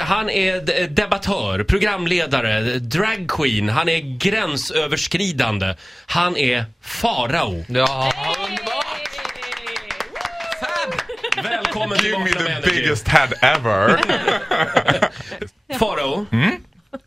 Han är d- debattör, programledare, dragqueen. Han är gränsöverskridande. Han är farao. Ja, underbart! Välkommen till Give me med the Energy. biggest head ever. Farao.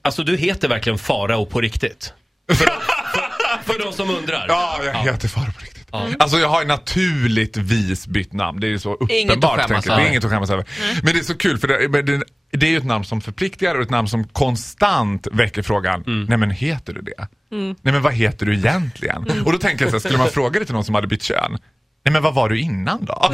Alltså du heter verkligen farao på riktigt. För, för, för de som undrar. Ja, jag heter Farao på riktigt. Alltså jag har naturligtvis bytt namn. Det är ju så Inget att uppenbart. skämmas. Det är inget att skämmas över. Men det är så kul för det, det, det är ju ett namn som förpliktigar och ett namn som konstant väcker frågan. Nej men heter du det? Nej men vad heter du egentligen? Och då tänker jag så här, skulle man fråga det till någon som hade bytt kön? Nej men vad var du innan då?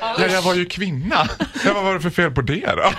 ja, jag var ju kvinna. Ja, vad var det för fel på det då?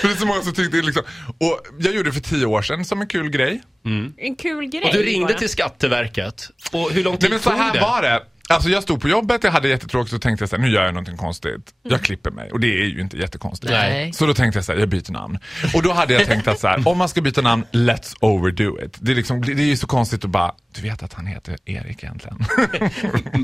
för det är så många som tyckte liksom. Och jag gjorde det för tio år sedan som en kul grej. En kul grej Och du ringde bara. till Skatteverket. Och hur lång Nej tid men så tog här det? var det. Alltså jag stod på jobbet, jag hade jättetråkigt så tänkte jag så här, nu gör jag någonting konstigt. Jag klipper mig och det är ju inte jättekonstigt. Nej. Så då tänkte jag så här, jag byter namn. Och då hade jag tänkt att så här, om man ska byta namn, let's overdo it. Det är, liksom, det är ju så konstigt att bara, du vet att han heter Erik egentligen.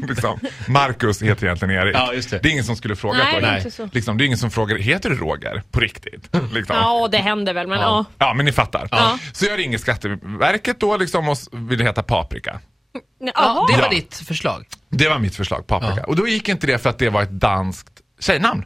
liksom, Marcus heter egentligen Erik. Ja, just det. är ingen som skulle fråga Nej, det är Nej. inte så. Liksom, det är ingen som frågar, heter du Roger? På riktigt. Liksom. Ja, det händer väl, men ja. Ja, men ni fattar. Ja. Så jag ringer Skatteverket då liksom och vill heta Paprika. Ja, det var Ja. ditt förslag. Det var mitt förslag, Paprika. Och då gick inte det för att det var ett danskt tjejnamn.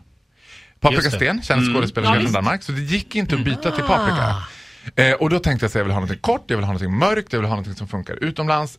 Paprika. Sten, känd skådespelerska Ja, från. Danmark. Så det gick inte att byta till Paprika. Eh, och då tänkte jag att jag vill ha något kort, jag vill ha något mörkt, jag vill ha något som funkar utomlands.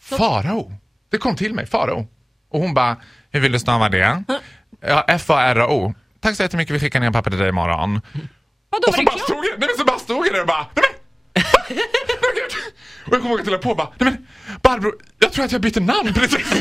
Farao. Det kom till mig, Farao. Och hon bara, hur vill du stava det? Ja, F-A-R-A-O. Tack så jättemycket, vi skickar ner en papper till dig imorgon. Vadå, Och var så det bara, klart? stod jag, nej men så bara stod jag där och bara, nej men. Och jag kommer ihåg att jag på och bara, nej men Barbro, jag tror att jag byter namn precis.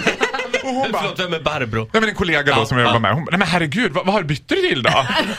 Och hon bara, Förlåt, vem är Barbro? nej men en kollega då Ja, som jag ja. jobbar med, hon bara, nej men herregud, vad, vad har du till då? nej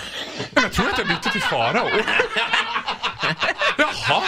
men jag tror att jag bytte till Farao. Jaha.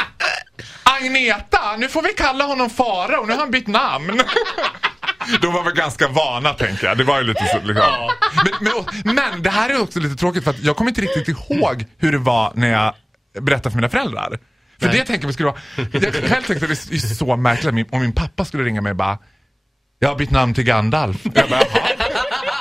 Agneta, nu får vi kalla honom Farao, nu har han bytt namn. De var väl ganska vana tänker jag. Det var ju lite så, liksom. men, men, men det här är också lite tråkigt för att jag kommer inte riktigt ihåg hur det var när jag berättade för mina föräldrar. För det tänker jag skulle vara, jag själv tänkte det är så märkligt om min pappa skulle ringa mig och bara Jag har bytt namn till Gandalf. Jag bara, jaha,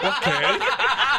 okej.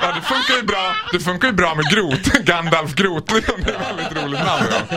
Ja det funkar ju bra, det funkar ju bra med Grot, Gandalf Grot. Det är ett väldigt roligt namn. Ja.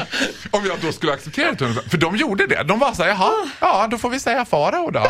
Om jag då skulle acceptera det. För de gjorde det. De var så här, jaha, ja då får vi säga Farao då.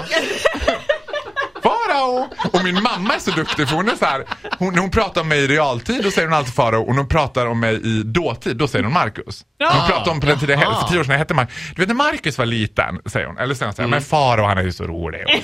Farao! Och min mamma är så duktig för hon är så här, hon, hon pratar om mig i realtid då säger hon alltid Farao och när hon pratar om mig i dåtid då säger hon Marcus. När hon pratar om på den tiden, för tio år sedan jag hette Marcus. Du vet när Marcus var liten, säger hon. Eller säger hon så här, men Farao han är ju så rolig.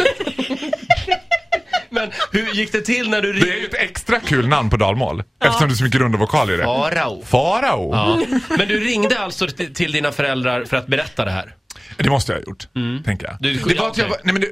Men hur gick det till när du Det är ringde? ju ett extra kul namn på dalmål. Eftersom det är så mycket runda vokaler i det. Farao. Farao. Ja. Men du ringde alltså till dina föräldrar för att berätta det här? Det måste jag ha gjort, tänker jag. Du- det, var att jag var, nej men det,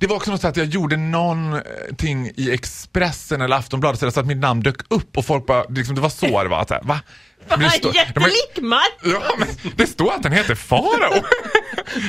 det var också något så att jag gjorde någonting i Expressen eller Aftonbladet så att mitt namn dök upp och folk bara, liksom, det var så det var. Så här, va? Men det står- Jättelik Mark! Ja, men det står att den heter Farao.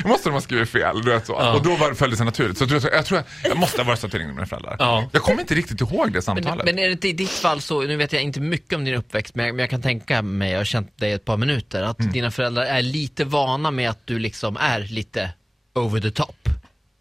Det måste de ha skrivit fel. Du vet så. Ja. Och då var det följde sig naturligt. Så jag tror, jag, tror jag, jag måste ha varit så att jag ringde mina föräldrar. Ja. Jag kommer inte riktigt ihåg det Men, samtalet. men är det i ditt fall så, nu vet jag inte mycket om din uppväxt, men jag, men jag kan tänka mig, jag har känt dig ett par minuter, att dina föräldrar är lite vana med att du liksom är lite over the top.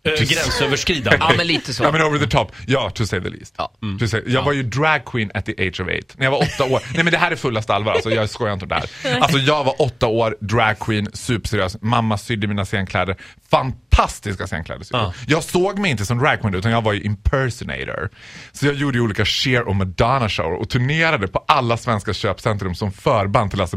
Äh, gränsöverskridande? Ja, men lite så. Ja men over the top, ja to say the least. Ja. To say, jag var ju drag queen at the age of eight. När jag var åtta år, nej men det här är fullaste allvar alltså, jag skojar inte om det här. Alltså jag var åtta år, drag queen, superseriös, mamma sydde mina scenkläder, fantastiska scenkläder. sydde. Ja. Jag såg mig inte som drag queen utan jag var ju impersonator. Så jag gjorde ju olika Cher och Madonna shower och turnerade på alla svenska köpcentrum som förband till Lasse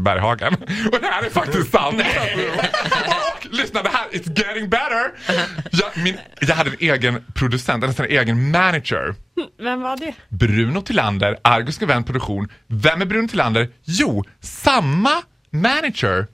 Berghagen. Och det här är faktiskt sant. Och lyssna, det här, it's getting better. Jag, min, jag hade en egen producent, en nästan egen manager. Vem var det? Bruno Tillander, Argus Event Produktion. Vem är Bruno Tillander? Jo, samma manager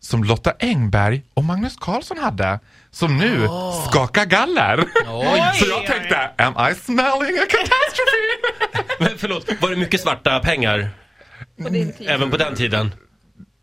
som Lotta Engberg och Magnus Carlsson hade. Som nu skakar galler. Oj. Så jag tänkte, am I smelling a catastrophe? Men förlåt, var det mycket svarta pengar På även på den tiden?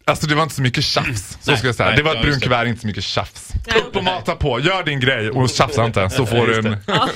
Alltså det var inte så mycket tjafs, så Nej, ska jag säga. nej, det var ett just det. brunkuvert, inte så mycket tjafs. Nej, Upp och mata på, gör din grej och tjafsa inte så får du en... det.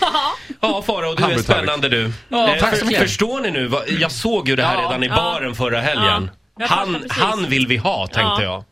Ja, Farao, du är spännande du. Ja, Eh, tack så mycket. Förstår ni nu? vad- Jag såg ju det här Ja. redan i Ja. baren förra helgen. Ja, jag fattar Han, precis. han vill vi ha, tänkte Ja. jag.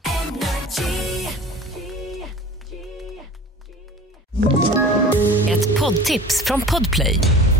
Ett poddtips från Podplay.